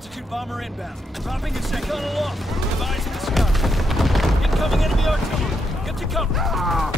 Altitude bomber inbound. Dropping a second aloft. With eyes in the sky. Incoming enemy artillery. Get to cover. Ah!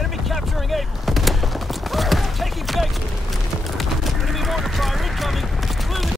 Enemy capturing Able. Taking Baker.